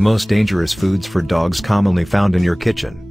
Most dangerous foods for dogs commonly found in your kitchen.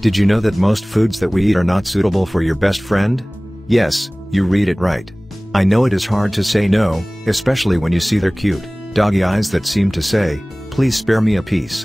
Did you know that most foods that we eat are not suitable for your best friend? Yes, you read it right. I know it is hard to say no, especially when you see their cute, doggy eyes that seem to say, please spare me a piece.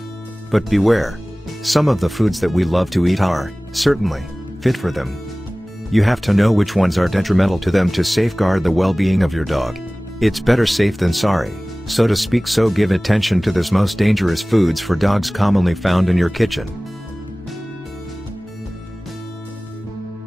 But beware. Some of the foods that we love to eat are, certainly, fit for them. You have to know which ones are detrimental to them to safeguard the well-being of your dog. It's better safe than sorry, so to speak so give attention to this most dangerous foods for dogs commonly found in your kitchen.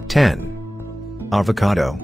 10. Avocado.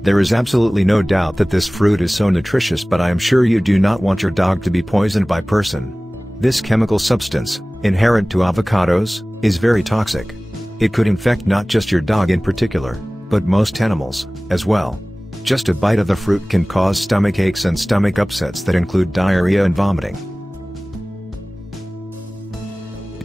There is absolutely no doubt that this fruit is so nutritious but I am sure you do not want your dog to be poisoned by persin. This chemical substance, inherent to avocados, is very toxic. It could infect not just your dog in particular, but most animals, as well. Just a bite of the fruit can cause stomach aches and stomach upsets that include diarrhea and vomiting.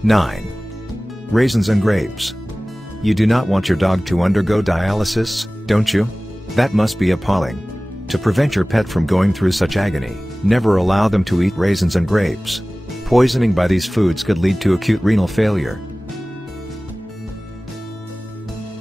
9. Raisins and grapes. You do not want your dog to undergo dialysis, don't you? That must be appalling. To prevent your pet from going through such agony, never allow them to eat raisins and grapes. Poisoning by these foods could lead to acute renal failure.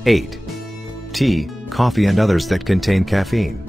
8. Tea, coffee and others that contain caffeine.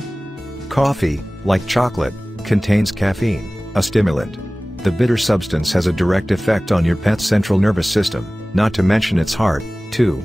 Coffee, like chocolate, contains caffeine, a stimulant. The bitter substance has a direct effect on your pet's central nervous system, not to mention its heart, too.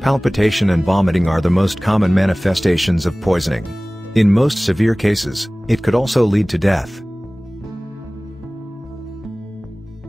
Palpitation and vomiting are the most common manifestations of poisoning. In most severe cases, it could also lead to death.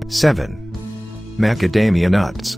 7. Macadamia nuts.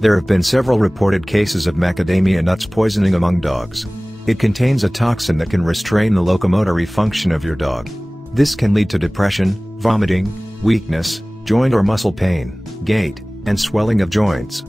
There have been several reported cases of macadamia nuts poisoning among dogs. It contains a toxin that can restrain the locomotory function of your dog. This can lead to depression, vomiting, weakness, joint or muscle pain, gait, and swelling of joints.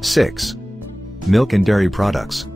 6. Milk and dairy products.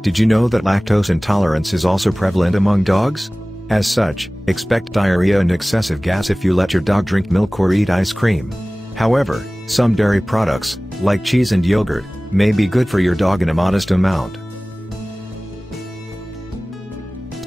Did you know that lactose intolerance is also prevalent among dogs? As such, expect diarrhea and excessive gas if you let your dog drink milk or eat ice cream. However, some dairy products, like cheese and yogurt, may be good for your dog in a modest amount.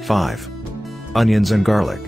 5. Onions and garlic.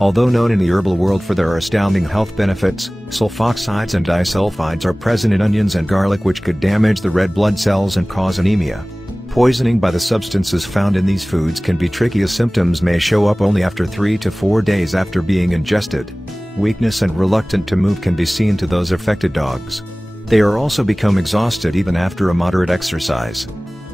Although known in the herbal world for their astounding health benefits, sulfoxides and disulfides are present in onions and garlic which could damage the red blood cells and cause anemia. Poisoning by the substances found in these foods can be tricky as symptoms may show up only after 3 to 4 days after being ingested. Weakness and reluctant to move can be seen to those affected dogs. They are also become exhausted even after a moderate exercise.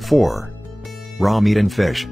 4. Raw meat and fish.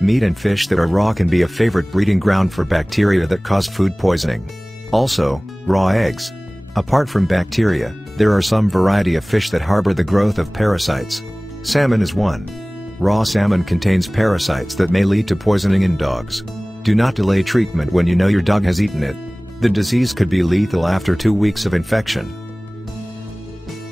Meat and fish that are raw can be a favorite breeding ground for bacteria that cause food poisoning. Also, raw eggs. Apart from bacteria, there are some variety of fish that harbor the growth of parasites. Salmon is one. Raw salmon contains parasites that may lead to poisoning in dogs. Do not delay treatment when you know your dog has eaten it. The disease could be lethal after two weeks of infection.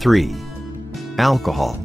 3. Alcohol.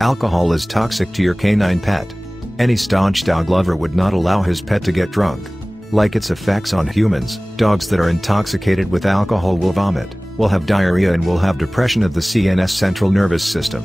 Alcohol is toxic to your canine pet. Any staunch dog lover would not allow his pet to get drunk. Like its effects on humans, dogs that are intoxicated with alcohol will vomit, will have diarrhea and will have depression of the CNS central nervous system.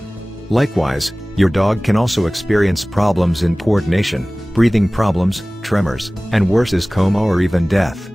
Likewise, your dog can also experience problems in coordination, breathing problems, tremors, and worse is coma or even death.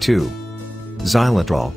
2. Xylitol.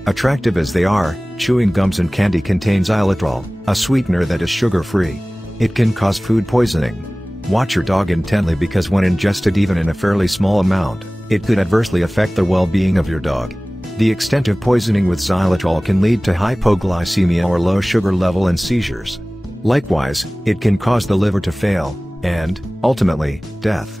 Attractive as they are, chewing gums and candy contain xylitol, a sweetener that is sugar-free. It can cause food poisoning. Watch your dog intently because when ingested even in a fairly small amount, it could adversely affect the well-being of your dog. The extent of poisoning with xylitol can lead to hypoglycemia or low sugar level and seizures. Likewise, it can cause the liver to fail, and, ultimately, death.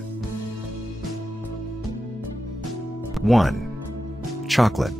1. Chocolate.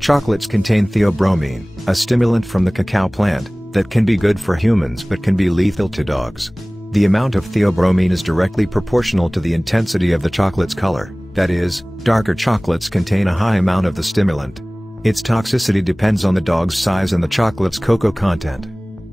Chocolates contain theobromine, a stimulant from the cacao plant, that can be good for humans but can be lethal to dogs. The amount of theobromine is directly proportional to the intensity of the chocolate's color, that is, darker chocolates contain a high amount of the stimulant. Its toxicity depends on the dog's size and the chocolate's cocoa content.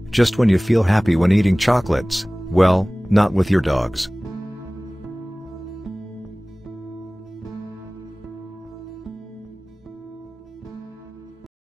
Just when you feel happy when eating chocolates, well, not with your dogs.